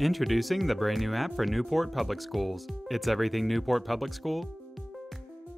Introducing the brand new app for Newport Public Schools. It's everything Newport Public School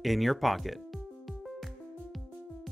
in your pocket.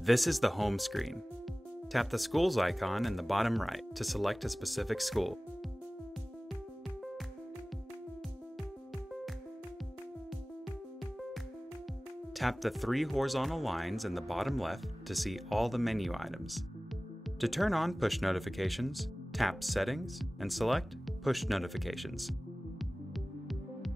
This is the home screen. Tap the schools icon in the bottom right to select a specific school. Tap the three horizontal lines in the bottom left to see all the menu items. To turn on push notifications, tap Settings and select Push Notifications.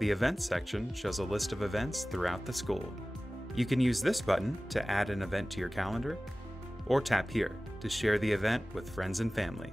The Events section shows a list of events throughout the school. You can use this button to add an event to your calendar, or tap here to share the event with friends and family.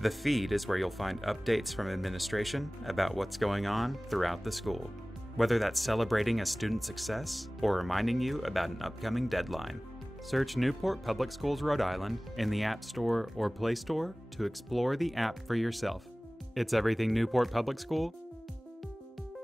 The feed is where you'll find updates from administration about what's going on throughout the school, whether that's celebrating a student success or reminding you about an upcoming deadline. Search Newport Public Schools Rhode Island in the App Store or Play Store to explore the app for yourself. It's everything Newport Public School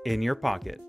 in your pocket.